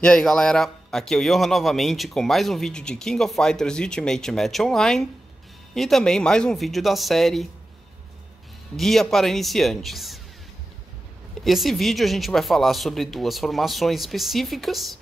E aí galera, aqui é o Johan novamente com mais um vídeo de King of Fighters Ultimate Match Online e também mais um vídeo da série Guia para Iniciantes. Esse vídeo a gente vai falar sobre duas formações específicas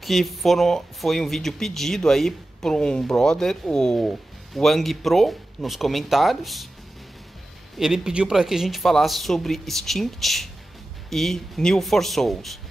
que foram foi um vídeo pedido aí por um brother, o Wang Pro, nos comentários. Ele pediu para que a gente falasse sobre Instinct e New for Souls.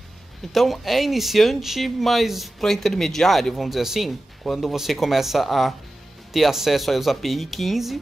Então é iniciante, mas para intermediário, vamos dizer assim, quando você começa a ter acesso aos API 15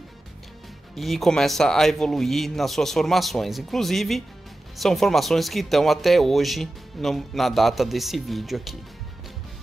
e começa a evoluir nas suas formações. Inclusive, são formações que estão até hoje no, na data desse vídeo aqui,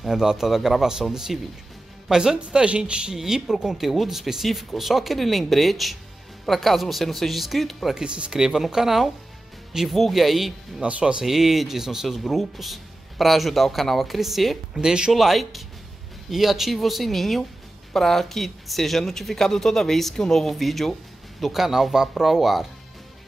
na data da gravação desse vídeo. Mas antes da gente ir para o conteúdo específico, só aquele lembrete para caso você não seja inscrito, para que se inscreva no canal Divulgue aí nas suas redes, nos seus grupos, para ajudar o canal a crescer. Deixe o like e ative o sininho para que seja notificado toda vez que um novo vídeo do canal vá para o ar.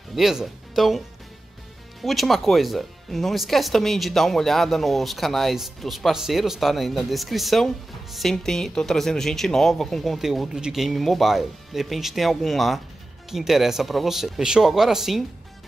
Beleza? Então, última coisa, não esquece também de dar uma olhada nos canais dos parceiros, tá aí na descrição. Sempre tem, tô trazendo gente nova com conteúdo de game mobile. De repente tem algum lá que interessa para você. Fechou? Agora sim,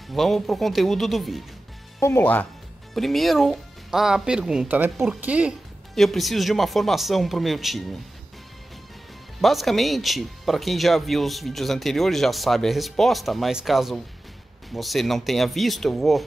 vamos pro conteúdo do vídeo. Vamos lá. Primeiro a pergunta, né? Por que eu preciso de uma formação para o meu time? Basicamente, para quem já viu os vídeos anteriores já sabe a resposta, mas caso você não tenha visto, eu vou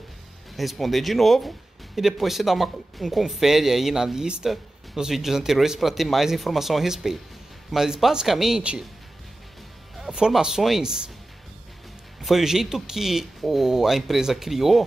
responder de novo e depois você dá uma, um confere aí na lista nos vídeos anteriores para ter mais informação a respeito. Mas basicamente, formações foi o jeito que o, a empresa criou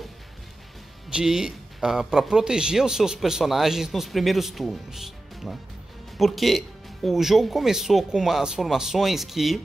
de uh, ah, para proteger os seus personagens nos primeiros turnos, né? porque o jogo começou com umas formações que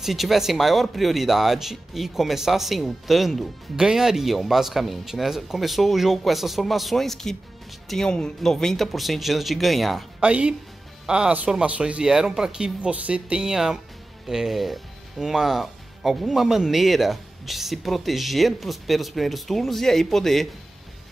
se tivessem maior prioridade e começassem lutando, ganhariam, basicamente. Né? Começou o jogo com essas formações que tinham 90% de chance de ganhar. Aí as formações vieram para que você tenha é, uma, alguma maneira de se proteger pros, pelos primeiros turnos e aí poder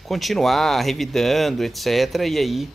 continuar revidando, etc. E aí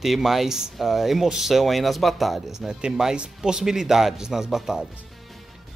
ter mais uh, emoção aí nas batalhas, né? Ter mais possibilidades nas batalhas.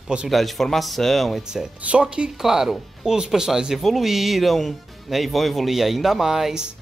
Possibilidade de formação, etc. Só que, claro, os personagens evoluíram, né? E vão evoluir ainda mais.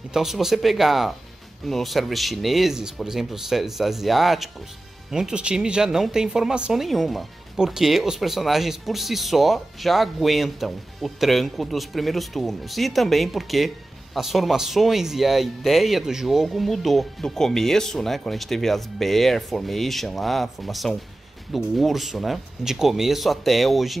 Então, se você pegar nos servers chineses, por exemplo, os servers asiáticos, muitos times já não têm formação nenhuma porque os personagens por si só já aguentam o tranco dos primeiros turnos. E também porque as formações e a ideia do jogo mudou do começo, né? Quando a gente teve as Bear Formation lá, a formação do urso, né? De começo até hoje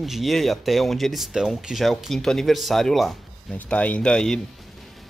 em dia e até onde eles estão, que já é o quinto aniversário lá. A gente está ainda aí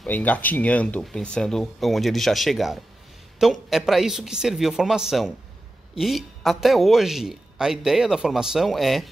engatinhando, pensando onde eles já chegaram. Então é para isso que serviu a formação. E até hoje a ideia da formação é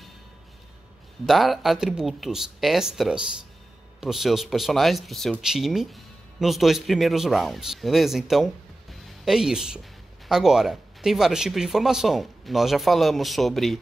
dar atributos extras para os seus personagens, para o seu time, nos dois primeiros rounds, beleza? Então é isso. Agora, tem vários tipos de formação. Nós já falamos sobre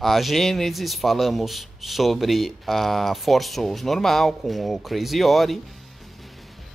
a Gênesis, falamos sobre a Force Souls normal com o Crazy Ori.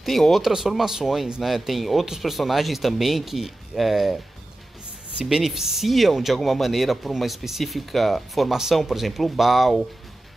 Tem outras formações, né? Tem outros personagens também que é, se beneficiam de alguma maneira por uma específica formação, por exemplo, o Bao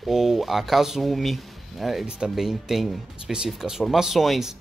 ou a Kazumi, né? eles também têm específicas formações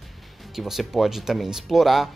que você pode também explorar,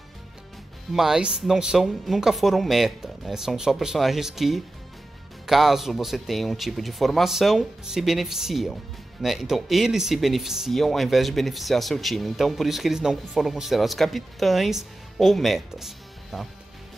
mas não são, nunca foram meta, né? são só personagens que, caso você tenha um tipo de formação, se beneficiam. Né? Então eles se beneficiam ao invés de beneficiar seu time. Então por isso que eles não foram considerados capitães ou metas. Tá?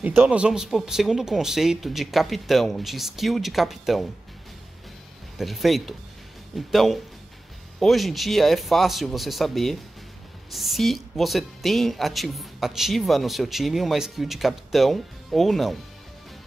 Então nós vamos para o segundo conceito de capitão, de skill de capitão. Perfeito? Então, hoje em dia é fácil você saber se você tem ativa no seu time uma skill de capitão ou não.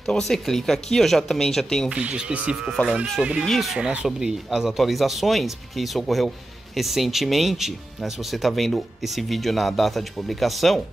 Então você clica aqui, eu já também já tenho um vídeo específico falando sobre isso, né, sobre as atualizações, porque isso ocorreu recentemente, né, se você está vendo esse vídeo na data de publicação,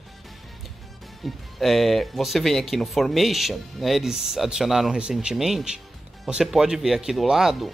é, você vem aqui no Formation, né, eles adicionaram recentemente, você pode ver aqui do lado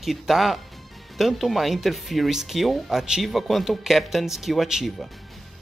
que tá tanto uma Interfere Skill ativa quanto o Captain Skill ativa.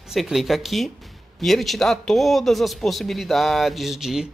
Você clica aqui e ele te dá todas as possibilidades de,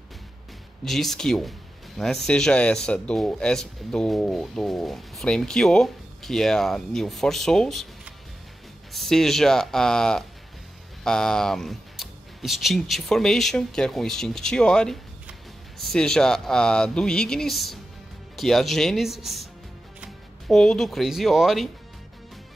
de skill. Né? Seja essa do, do, do Flame Kyo, que é a New for Souls, seja a, a Instinct Formation, que é com Instinct Ori, seja a do Ignis, que é a Genesis, ou do Crazy Ori,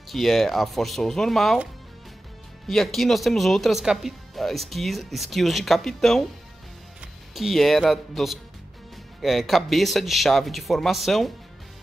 que é a Force Souls normal. E aqui nós temos outras skills, skills de capitão, que era dos é, cabeça de chave de formação,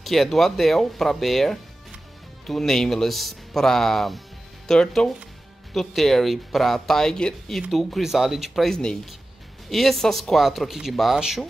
que é do Adel para Bear, do Nameless para Turtle, do Terry para Tiger e do Chrysalid para Snake. E essas quatro aqui de baixo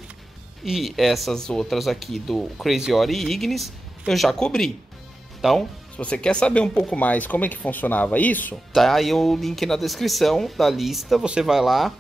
e essas outras aqui do Crazy Ori e Ignis eu já cobri. Então, se você quer saber um pouco mais como é que funcionava isso, tá aí o link na descrição da lista, você vai lá.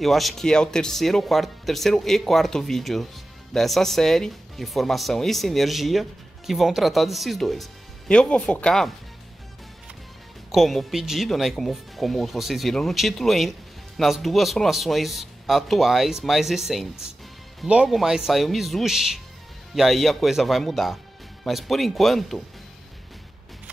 Eu acho que é o terceiro quarto, terceiro e quarto vídeo dessa série de formação e sinergia que vão tratar desses dois. Eu vou focar como pedido, né, como, como vocês viram no título, em, nas duas formações atuais mais recentes. Logo mais sai o Mizushi e aí a coisa vai mudar. Mas por enquanto,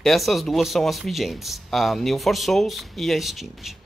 essas duas são as vigentes: a New for Souls e a Extinct.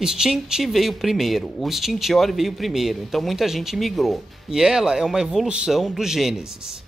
Extinct veio primeiro, o Extinct Ori veio primeiro, então muita gente migrou. E ela é uma evolução do Gênesis.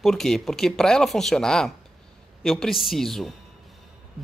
Por quê? Porque para ela funcionar, eu preciso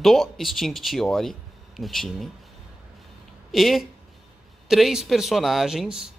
do Extinct Ori no time e três personagens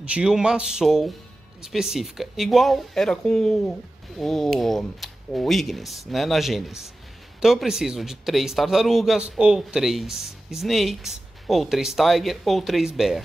de uma soul específica. Igual era com o, o, o Ignis, né, na Gênesis. Então eu preciso de três tartarugas, ou três snakes, ou três tiger, ou três bear.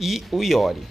E o Iori.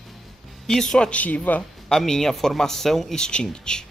Isso ativa a minha formação Instinct.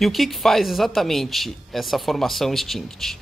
E o que, que faz exatamente essa formação Instinct?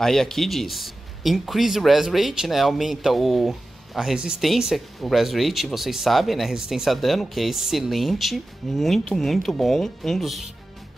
Aí aqui diz: Increase Res Rate, né? Aumenta o, a resistência, o Res Rate, vocês sabem, né? Resistência a dano, que é excelente, muito, muito bom. Um dos,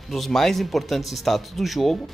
dos mais importantes status do jogo.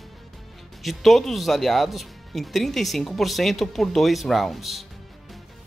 De todos os aliados, em 35% por dois rounds.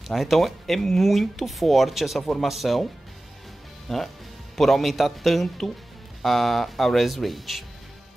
Tá? Então é muito forte essa formação, né? por aumentar tanto a, a Res Rate.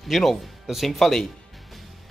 De novo, eu sempre falei,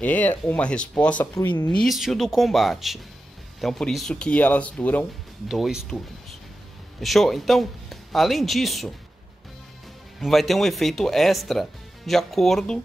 é uma resposta para o início do combate. Então por isso que elas duram dois turnos. Fechou? Então, além disso, vai ter um efeito extra de acordo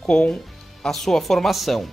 com a sua formação.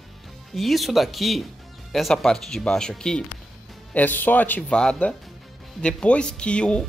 E isso daqui, essa parte de baixo aqui, é só ativada depois que o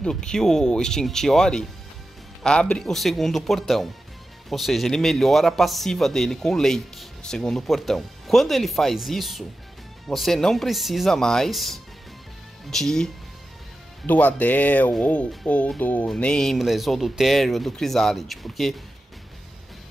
do que o Extinctiori abre o segundo portão. Ou seja, ele melhora a passiva dele com o Lake, o segundo portão. Quando ele faz isso, você não precisa mais de do Adel ou, ou do Nameless ou do Terry ou do Chrysalid, porque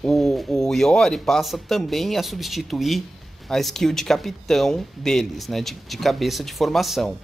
o, o Iori passa também a substituir a skill de capitão deles, né, de, de cabeça de formação.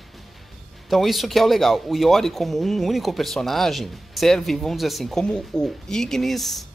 Então isso que é o legal. O Iori como um único personagem serve, vamos dizer assim, como o Ignis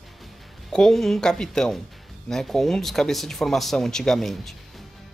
com um capitão, né, com um dos cabeças de formação antigamente.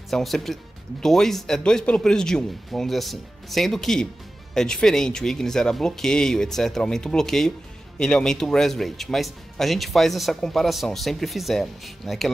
São sempre dois, é dois pelo preço de um, vamos dizer assim. Sendo que é diferente, o Ignis era bloqueio, etc, aumenta o bloqueio, ele aumenta o res rate, mas a gente faz essa comparação, sempre fizemos, né, que é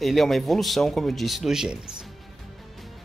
ele é uma evolução, como eu disse, do Gênesis.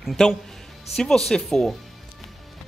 Então, se você for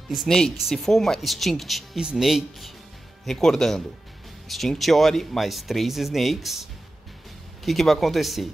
Snake, se for uma Extinct Snake, recordando, Extinct Ori mais 3 Snakes, que, que vai acontecer?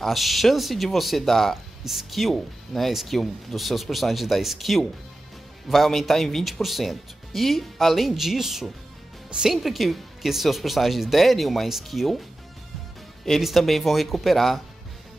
A chance de você dar skill, né, skill dos seus personagens dar skill, vai aumentar em 20%. E, além disso, sempre que, que seus personagens derem uma skill, eles também vão recuperar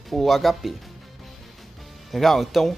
o HP. Legal? Então,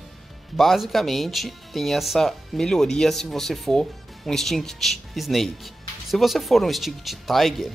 basicamente tem essa melhoria se você for um Instinct Snake. Se você for um Instinct Tiger,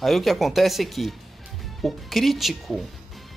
aí o que acontece é que o crítico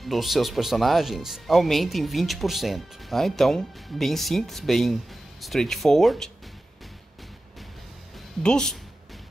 dos seus personagens aumenta em 20%. Tá? Então, bem simples, bem straightforward. Dos,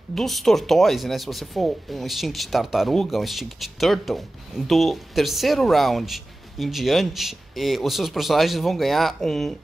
dos tortoise, né? se você for um Instinct Tartaruga, um Instinct Turtle, do terceiro round em diante, os seus personagens vão ganhar um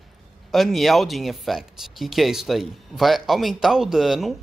Unyielding Effect. O que, que é isso daí? Vai aumentar o dano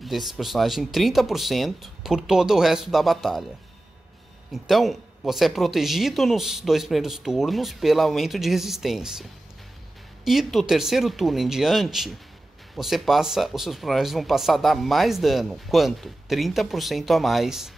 desses personagens em 30% por todo o resto da batalha. Então, você é protegido nos dois primeiros turnos pelo aumento de resistência. E do terceiro turno em diante, você passa, os seus personagens vão passar a dar mais dano. Quanto? 30% a mais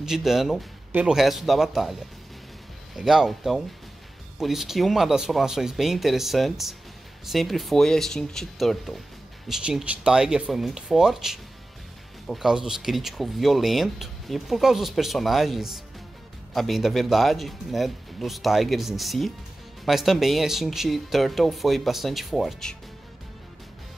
de dano pelo resto da batalha. Legal? Então, por isso que uma das formações bem interessantes sempre foi a Extinct Turtle. Extinct Tiger foi muito forte por causa dos críticos violentos e por causa dos personagens, a bem da verdade, né, dos Tigers em si, mas também a Extinct Turtle foi bastante forte.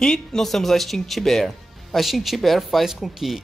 E nós temos a Extinct Bear. A Extinct Bear faz com que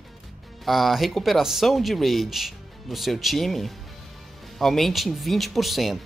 a recuperação de rage do seu time aumente em 20%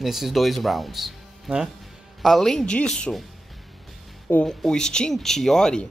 nesses dois rounds, né? Além disso, o, o Ori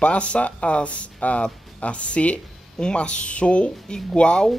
passa a, a, a ser uma soul igual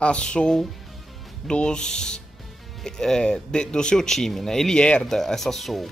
a soul dos é, de, do seu time, né? Ele herda essa soul.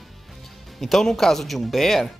Então, no caso de um bear,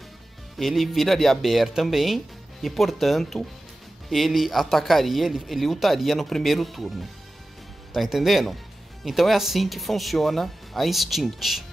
ele viraria bear também e, portanto, ele atacaria, ele, ele lutaria no primeiro turno. Tá entendendo? Então é assim que funciona a Instinct.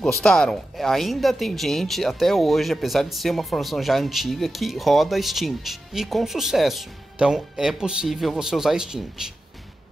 Gostaram? Ainda tem gente até hoje, apesar de ser uma formação já antiga, que roda Extinct e com sucesso. Então é possível você usar Extinct.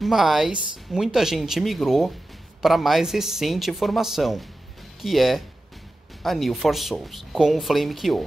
Mas muita gente migrou para mais recente formação, que é a New for Souls, com o Flame Kyo.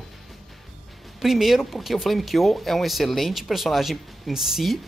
Primeiro porque o Flame Kyo é um excelente personagem em si,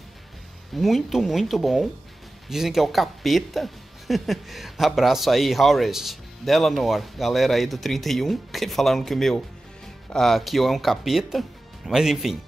muito, muito bom. Dizem que é o capeta. Abraço aí, Horest. Delanor, galera aí do 31, que falaram que o meu uh, é um capeta. Mas enfim,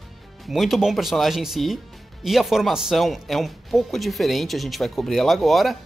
muito bom personagem em si. E a formação é um pouco diferente, a gente vai cobrir ela agora.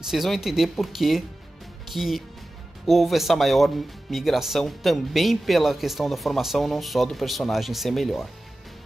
Vocês vão entender por que, que houve essa maior migração também pela questão da formação, não só do personagem ser melhor.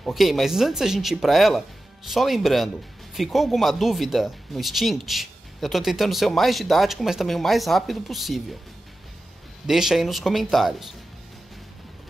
Ok? Mas antes da gente ir para ela, só lembrando, ficou alguma dúvida no Instinct? Eu estou tentando ser o mais didático, mas também o mais rápido possível. Deixa aí nos comentários.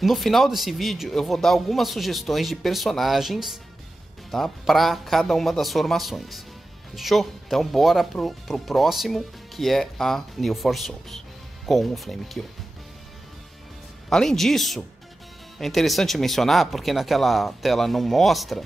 No final desse vídeo, eu vou dar algumas sugestões de personagens tá, para cada uma das formações. Fechou? Então, bora pro, pro próximo, que é a New for Souls, com o Flame Kill. Além disso, é interessante mencionar, porque naquela tela não mostra,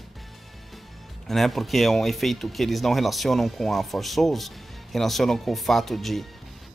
né, porque é um efeito que eles não relacionam com a For Souls, relacionam com o fato de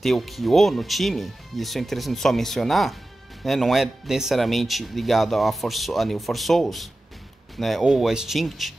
ter o Kyo no time, e isso é interessante só mencionar, né? não é necessariamente ligado a, Force, a New For Souls, né? ou a Extinct,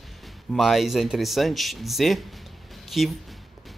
mas é interessante dizer que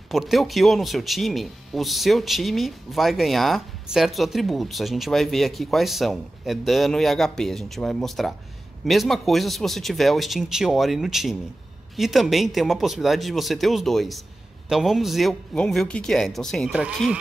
por ter o Kyo no seu time, o seu time vai ganhar certos atributos. A gente vai ver aqui quais são. É dano e HP, a gente vai mostrar. Mesma coisa se você tiver o Extinct Ori no time. E também tem uma possibilidade de você ter os dois. Então vamos ver, vamos ver o que, que é. Então você entra aqui,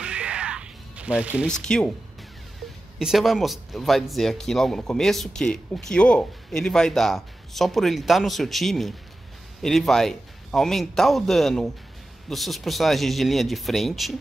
vai aqui no skill e você vai, vai dizer aqui logo no começo que o Kyo ele vai dar, só por ele estar tá no seu time, ele vai aumentar o dano dos seus personagens de linha de frente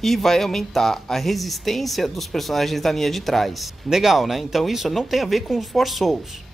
e vai aumentar a resistência dos personagens da linha de trás. Legal, né? Então isso não tem a ver com os Force Souls.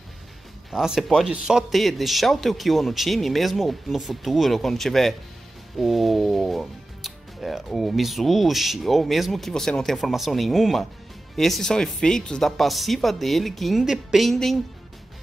Tá? Você pode só ter, deixar o teu Kyo no time, mesmo no futuro, quando tiver o, é, o Mizushi, ou mesmo que você não tenha formação nenhuma, esses são efeitos da passiva dele que independem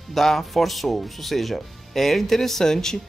da Force Souls. Ou seja, é interessante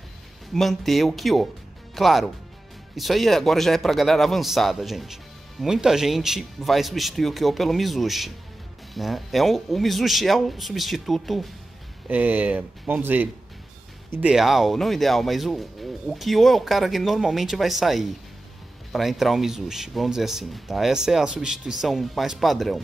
manter o Kyo. Claro, isso aí agora já é pra galera avançada, gente. Muita gente vai substituir o Kyo pelo Mizushi. Né? É o, o Mizushi é o substituto, é, vamos dizer, ideal, não ideal, mas o, o, o Kyo é o cara que normalmente vai sair para entrar o Mizushi, vamos dizer assim, tá? Essa é a substituição mais padrão,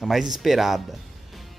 a mais esperada.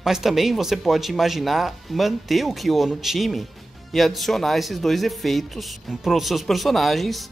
Mas também você pode imaginar manter o Kyo no time e adicionar esses dois efeitos para os seus personagens,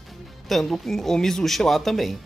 tendo o Mizushi lá também.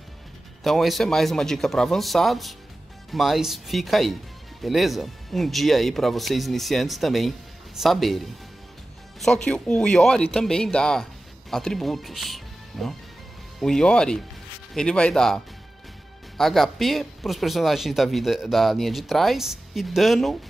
Então, isso é mais uma dica para avançados, mas fica aí, beleza? Um dia aí para vocês iniciantes também saberem. Só que o Iori também dá atributos. Né? O Iori ele vai dar HP para os personagens da vida da linha de trás e dano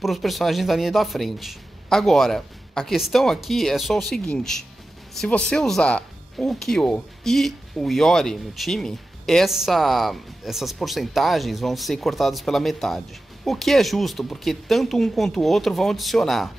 para os personagens da linha da frente. Agora, a questão aqui é só o seguinte: se você usar o Kyo e o Iori no time, essa, essas porcentagens vão ser cortadas pela metade. O que é justo, porque tanto um quanto o outro vão adicionar,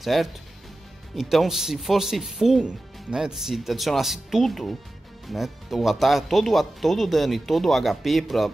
certo? Então, se fosse full, né, se adicionasse tudo, né, o ataque, todo, todo o dano e todo o HP para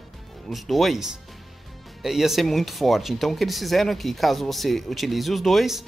os dois, é, ia ser muito forte. Então, o que eles fizeram aqui, caso você utilize os dois,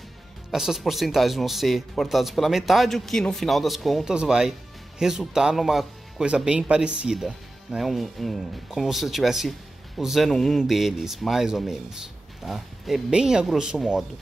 essas porcentagens vão ser cortadas pela metade, o que no final das contas vai resultar numa coisa bem parecida, né? Um, um como se você estivesse usando um deles, mais ou menos, tá? É bem a grosso modo.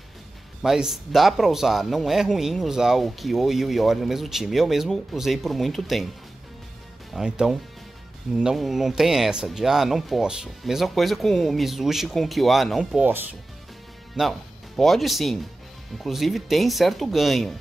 Mas dá para usar, não é ruim usar o Kyo e o Iori no mesmo time. Eu mesmo usei por muito tempo. Tá? Então, não, não tem essa de, ah, não posso. Mesma coisa com o Mizushi com o Kyo, ah, não posso. Não, pode sim. Inclusive tem certo ganho.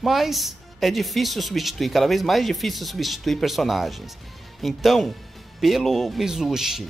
Mas é difícil substituir, cada vez mais difícil substituir personagens. Então, pelo Mizushi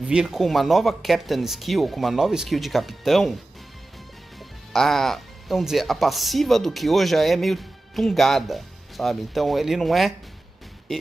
vir com uma nova Captain Skill, com uma nova skill de capitão, a, vamos dizer, a passiva do Kyo já é meio tungada, sabe? Então ele não é.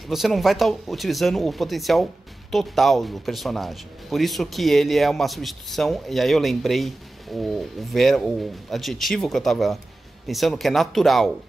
Você não vai estar tá utilizando o potencial total do personagem. Por isso que ele é uma substituição, e aí eu lembrei o, o, ver, o adjetivo que eu estava pensando, que é natural.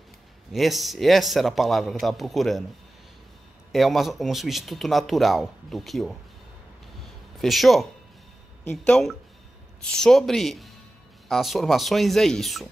Esse, essa era a palavra que eu estava procurando. É uma, um substituto natural do Kyo. Fechou? Então, sobre as formações é isso.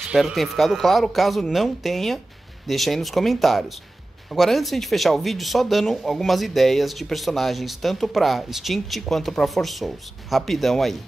Espero que tenha ficado claro. Caso não tenha, deixa aí nos comentários. Agora, antes de fechar o vídeo, só dando algumas ideias de personagens, tanto para Instinct quanto para Force Souls. Rapidão aí.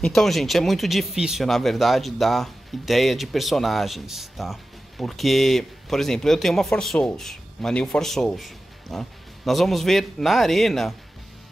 Então, gente, é muito difícil, na verdade, dar ideia de personagens, tá? Porque, por exemplo, eu tenho uma Force Souls, uma New Force Souls. Tá? Nós vamos ver na arena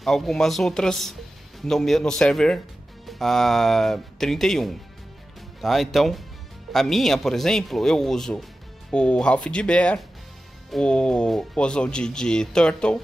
algumas outras no, no server a 31. Tá? Então, a minha, por exemplo, eu uso o Ralph de Bear, o Oswald de Turtle,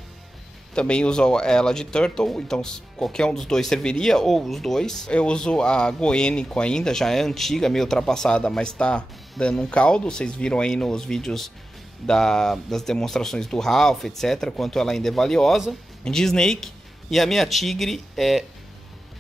também uso ela de Turtle, então qualquer um dos dois serviria, ou os dois. Eu uso a Goênico ainda, já é antiga, meio ultrapassada, mas tá dando um caldo. Vocês viram aí nos vídeos da, das demonstrações do Ralph, etc., quanto ela ainda é valiosa. De Snake. E a minha Tigre é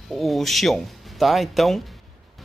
o Xion, tá? Então,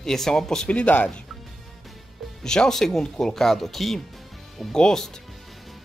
essa é uma possibilidade. Já o segundo colocado aqui, o Ghost,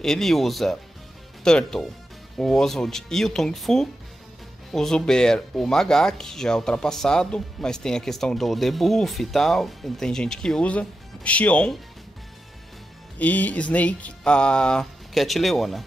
ele usa Turtle, o Oswald e o Tung Fu. O Zuber, o Magak, já ultrapassado, mas tem a questão do debuff e tal, tem gente que usa. Xion e Snake, a Cat Leona.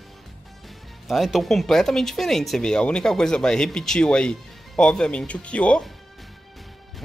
Tá? Então completamente diferente, você vê. A única coisa vai repetiu aí obviamente o Kyo,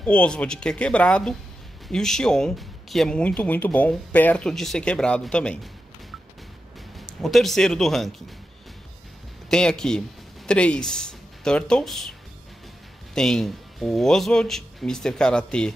o Oswald que é quebrado e o Xion que é muito muito bom, perto de ser quebrado também. O terceiro do ranking tem aqui três Turtles, tem o Oswald, Mr. Karate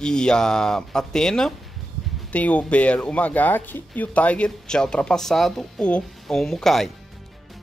e a Atena, tem o Bear, o Magaki e o Tiger já ultrapassado, o Omukai.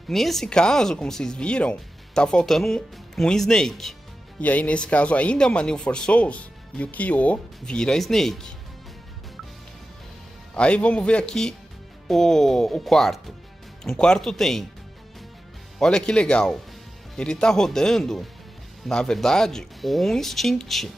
Nesse caso, como vocês viram, tá faltando um, um Snake. E aí, nesse caso, ainda é uma New for Souls. E o Kyo vira Snake. Aí vamos ver aqui o, o quarto. O quarto tem. Olha que legal. Ele tá rodando, na verdade, um Instinct.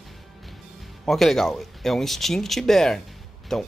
Olha que legal. É um Instinct Bear. Então,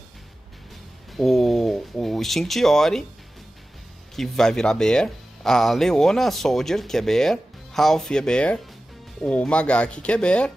o, o Instinct Ori, que vai virar Bear. A Leona Soldier, que é Bear. Ralph é Bear, o Magaki que é Bear,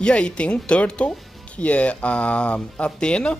e aí tem um Turtle, que é a Atena,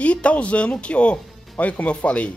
e tá usando o Kyo. Olha como eu falei,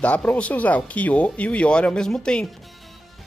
dá para você usar o Kyo e o Iori ao mesmo tempo.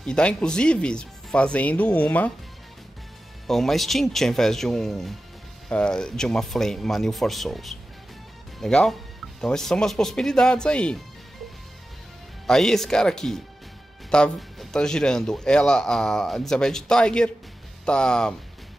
E dá inclusive fazendo uma uma Extinct ao invés de um uh, de uma Flame, uma New for Souls. Legal? Então essas são umas possibilidades aí. Aí esse cara aqui tá tá girando ela, a Elizabeth Tiger, tá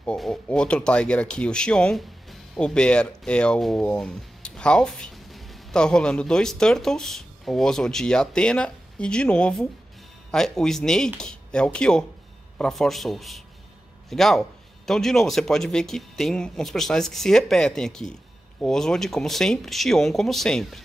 o, o outro Tiger aqui, o Xion, o Bear é o Ralph. Tá rolando dois Turtles, o Oswald e a Athena. E de novo, o Snake é o Kyo para Force Souls. Legal? Então, de novo, você pode ver que tem uns personagens que se repetem aqui. Oswald, como sempre, Xion, como sempre.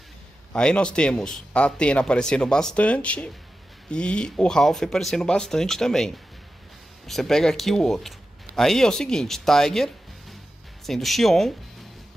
Aí nós temos a Athena aparecendo bastante e o Ralph aparecendo bastante também. Você pega aqui o outro. Aí é o seguinte, Tiger sendo Xion,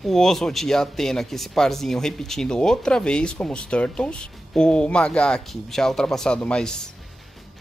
o Oswald e a Athena, que esse parzinho repetindo outra vez como os Turtles, o Magak já ultrapassado, mas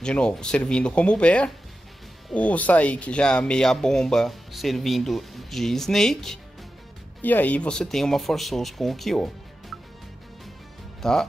de novo, servindo como Bear, o Saik já meia bomba servindo de Snake, e aí você tem uma Force Souls com o Kyo. Tá?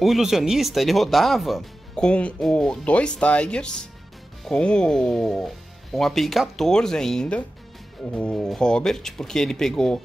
O ilusionista, ele rodava com o dois Tigers, com o um API 14 ainda, o Robert, porque ele pegou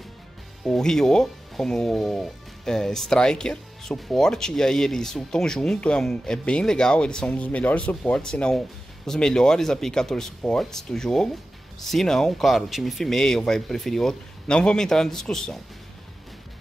o Ryo como é, striker, suporte, e aí eles estão junto, é, um, é bem legal, eles são um dos melhores suportes, se não os melhores API 14 suportes do jogo. Se não, claro, o time female vai preferir outro. Não vamos entrar na discussão.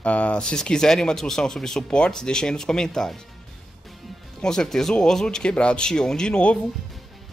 Uh, se vocês quiserem uma discussão sobre suportes, deixem aí nos comentários. Com certeza o Oswald quebrado, Xion de novo,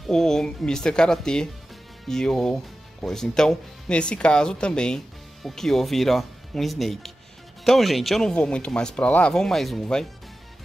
o Mr. Karate e o coisa. Então, nesse caso também o Kyo vira um Snake. Então, gente, eu não vou muito mais para lá. Vamos mais um, vai.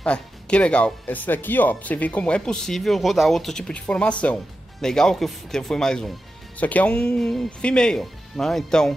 Ah, que legal. Esse daqui, ó, você ver como é possível rodar outro tipo de formação. Legal que eu, que eu fui mais um. Isso aqui é um female, né? Então,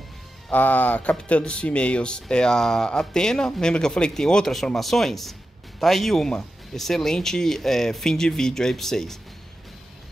a capitã dos females é a Atena. Lembra que eu falei que tem outras formações? Tá aí uma. Excelente é, fim de vídeo aí pra vocês.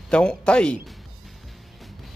Então, tá aí.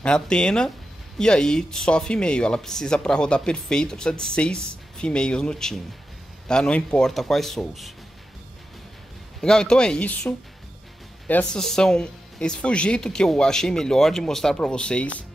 A Atena e aí só female. Ela precisa para rodar perfeito, precisa de seis females no time. Tá? Não importa quais souls. Legal, então é isso. Essas são. Esse foi o jeito que eu achei melhor de mostrar para vocês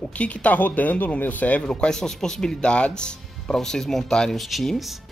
o que está rodando no meu server, quais são as possibilidades para vocês montarem os times.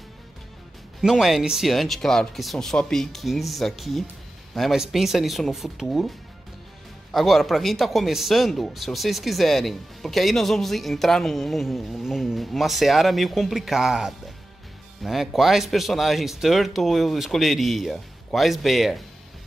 Não é iniciante, claro, porque são só API 15 aqui, né? mas pensa nisso no futuro. Agora, para quem está começando, se vocês quiserem, porque aí nós vamos entrar num, num, numa seara meio complicada. Né? Quais personagens Turtle eu escolheria? Quais Bear?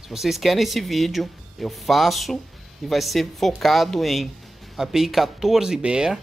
Se vocês querem esse vídeo, eu faço e vai ser focado em API 14 Bear,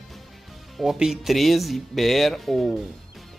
ou API 13 Bear, ou,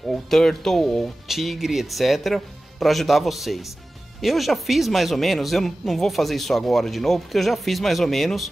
ou Turtle, ou Tigre, etc. para ajudar vocês. Eu já fiz mais ou menos, eu não vou fazer isso agora de novo, porque eu já fiz mais ou menos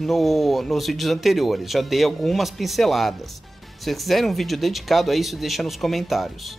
no, nos vídeos anteriores. Já dei algumas pinceladas. Se vocês quiserem um vídeo dedicado a isso, deixa nos comentários.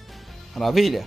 Maravilha?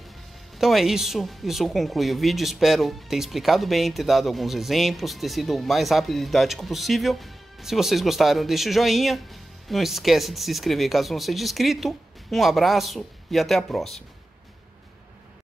Então é isso, isso conclui o vídeo. Espero ter explicado bem, ter dado alguns exemplos, ter sido o mais rápido e didático possível. Se vocês gostaram, deixe o joinha. Não esquece de se inscrever caso não seja inscrito. Um abraço e até a próxima.